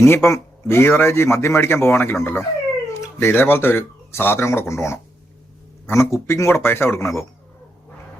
ഇനിയിപ്പം ബീവറേജ് മദ്യം മേടിക്കാൻ പോവാണെങ്കിലുണ്ടല്ലോ. ദേ ഇതേപോലത്തെ ഒരു സാധനം കൂടെ കൊണ്ടുപോകണം. കാരണം കുപ്പിക്കും കൂടെ പൈസ കൊടുക്കണം ഇപ്പോൾ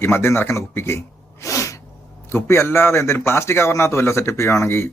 ഈ മദ്യം നിറക്കുന്ന കുപ്പിക്ക്. കുപ്പി അല്ലാതെ എന്തെങ്കിലും പ്ലാസ്റ്റിക് കവറിനകത്ത് വല്ല സെറ്റപ്പ് ചെയ്യുകയാണെങ്കിൽ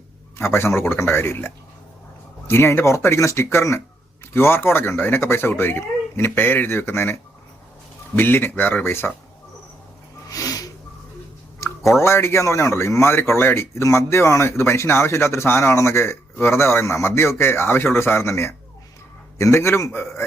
ആ പൈസ നമ്മൾ കൊടുക്കേണ്ട കാര്യമില്ല. ഇനി അതിന്റെ പുറത്തടിക്കുന്ന സ്റ്റിക്കറിന് ക്യു ആർ കോഡൊക്കെ ഉണ്ട്. അതിനൊക്കെ പൈസ കിട്ടുമായിരിക്കും. ഇനി പേരെഴുതി വെക്കുന്നതിന് ബില്ലിന് വേറൊരു പൈസ കൊള്ളയടിക്കുക എന്ന് പറഞ്ഞുണ്ടല്ലോ ഇമാതിരി കൊള്ളയടി. ഇത് മദ്യമാണ് ഇത് മനുഷ്യന് ആവശ്യമില്ലാത്തൊരു സാധനമാണെന്നൊക്കെ വെറുതെ പറയുന്ന മദ്യമൊക്കെ ആവശ്യമുള്ളൊരു സാധനം തന്നെയാണ് എന്തെങ്കിലും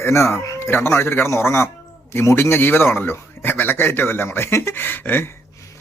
എന്നാ രണ്ടെണ്ണം അഴിച്ചിട്ട് കിടന്ന് ഉറങ്ങാം. ഈ മുടിഞ്ഞ ജീവിതമാണല്ലോ. വിലക്കയറ്റതെല്ലാം ഏ?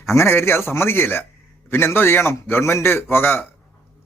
അങ്ങനെ കരുതി അത് സമ്മതിക്കില്ല പിന്നെ എന്തോ ചെയ്യണം? ഗവൺമെന്റ് വക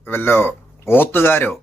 വല്ല ഓത്തുകാരോ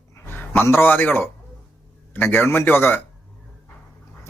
മന്ത്രവാദികളോ പിന്നെ ഗവൺമെന്റ് വക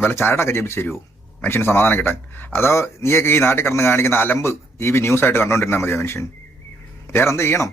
വല്ല ചരടൊക്കെ ജപിച്ചു തരുമോ മനുഷ്യന് സമാധാനം കിട്ടാൻ. അതോ നീയൊക്കെ ഈ നാട്ടിൽ കിടന്ന് കാണിക്കുന്ന അലമ്പ് ടി വി ന്യൂസായിട്ട് കണ്ടുകൊണ്ടിരുന്നാൽ മതിയോ മനുഷ്യൻ? വേറെ എന്ത് ചെയ്യണം?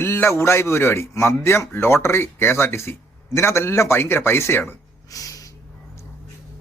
എല്ലാ ഊടായ്പ പരിപാടി മദ്യം lottery K S R T C ഇതിനകത്തെല്ലാം ഭയങ്കര പൈസയാണ്.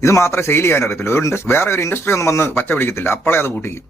ഇത് മാത്രമേ സെയിൽ ചെയ്യാൻ അറിയത്തില്ല ഒരു വേറെ ഒരു ഇൻഡസ്ട്രി ഒന്നും വന്ന് പച്ച പിടിക്കത്തില്ല. അപ്പോളെ അത് പൂട്ടിക്കും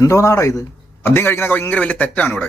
എന്തോ നാടാ ഇത്? മദ്യം കഴിക്കുന്ന ഭയങ്കര വലിയ തെറ്റാണ് ഇവിടെ.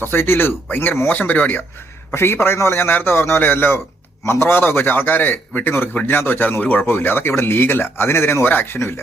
സൊസൈറ്റിയിൽ ഭയങ്കര മോശം പരിപാടിയാണ് പക്ഷേ ഈ പറയുന്ന പോലെ ഞാൻ നേരത്തെ പറഞ്ഞ പോലെ വല്ല മന്ത്രവാദമൊക്കെ വെച്ച് ആൾക്കാരെ വെട്ടി നുറുക്കി ഫ്രിഡ്ജിനകത്ത് വെച്ചാലൊന്നും ഒരു കുഴപ്പമില്ല അതൊക്കെ ഇവിടെ ലീഗല്ല അതിനെതിരെയൊന്നും ഒരു ആക്ഷനും ഇല്ല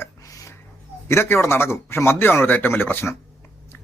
ഇതൊക്കെ ഇവിടെ നടക്കും. പക്ഷെ മദ്യമാണ് ഇവിടുത്തെ ഏറ്റവും വലിയ പ്രശ്നം.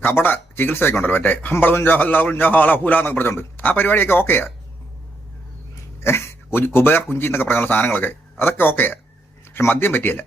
കപട ചികിത്സയൊക്കെ ഉണ്ടല്ലോ. മറ്റേ ഹമ്പളും ജഹല്ലാവും ജഹാല ഹൂല എന്നൊക്കെ പറഞ്ഞുകൊണ്ട്. ആ പരിപാടിയൊക്കെ ഓക്കെയാ. കുബേർ കുഞ്ചി എന്നൊക്കെ പറയുന്ന സാധനങ്ങളൊക്കെ അതൊക്കെ ഓക്കെയാ. പക്ഷെ മദ്യം പറ്റിയല്ല.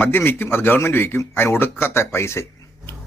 മദ്യം വിൽക്കും അത് ഗവൺമെന്റ് വിൽക്കും അതിന് ഒടുക്കത്തെ പൈസ.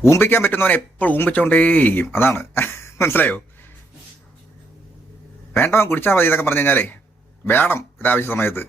ഊമ്പിക്കാൻ പറ്റുന്നവനെ എപ്പോഴും ഊമ്പിച്ചോണ്ടേയിരിക്കും. അതാണ്. മനസ്സിലായോ? വേണ്ടവൻ കുടിച്ചാൽ മതി ഇതൊക്കെ പറഞ്ഞു കഴിഞ്ഞാലേ വേണം ഇതാവശ്യ സമയത്ത്.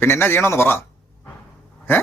പിന്നെ എന്നാ ചെയ്യണമെന്ന് പറ. ഏ?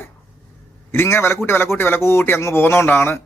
ഇതിങ്ങനെ വിലക്കൂട്ടി വിലക്കൂട്ടി വിലക്കൂട്ടി അങ്ങ് പോകുന്നതുകൊണ്ടാണ്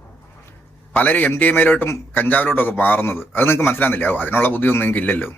പലരും എം ഡി എം കഞ്ചാവിലോട്ടും ഒക്കെ മാറുന്നത്. അത് നിങ്ങൾക്ക് മനസ്സിലാകുന്നില്ല? അതിനുള്ള ബുദ്ധിയൊന്നും നിങ്ങൾക്ക് ഇല്ലല്ലോ